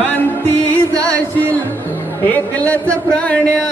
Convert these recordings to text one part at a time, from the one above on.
अंती जाशील. एकलच प्राण्या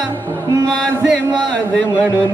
माझे माझे म्हणून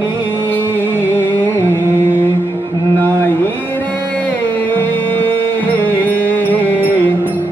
नाही रे.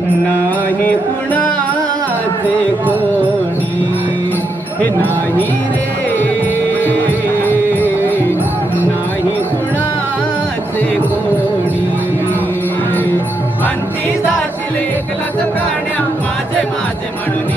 नाही कुणाचे कोणी. हे नाही रे. नाही कुणाचे कोणी. अंती जाशील एकलाच प्राण्या माझे म्हणून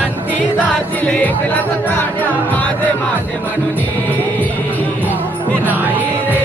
अंती जाशील एकला प्राण्या माझे माझे म्हणून हे. नाही रे.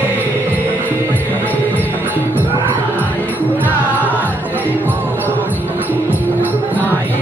नाही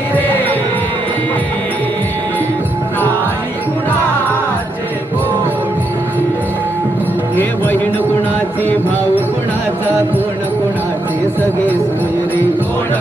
हे बहीण कुणाची भाऊ कुणाचा कोण कुणाचे सगळे सोयरे कोण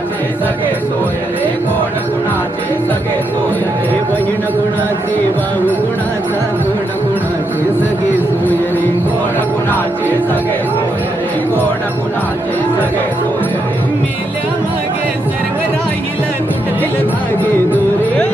कुणाचे सगळे सोय रे कोण कुणाचे सगळे सोय रे हे बहीण कुणाची भाऊ कुणाचा कोण कुणाचे सगळे सोय रे कोण कुणाचे सगळे सोय रे कोण कुणाचे सगळे सोय रे मेल्या मागे सर्व राहील तुटतील धागे दोरे.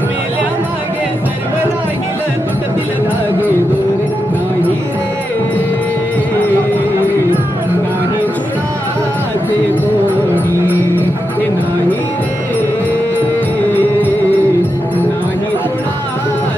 मेल्या मागे सर्व राहील तुटतील धागे दोरे. नाही रे. नाही कुणाचे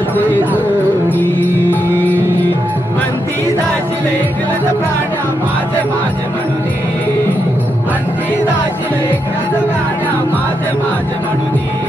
कुणाचे कोणी अंती जाशील एकलत प्राण्या माझे माझे म्हणून. अंती जाशील एकलत प्राण्या माझे माझे म्हणून.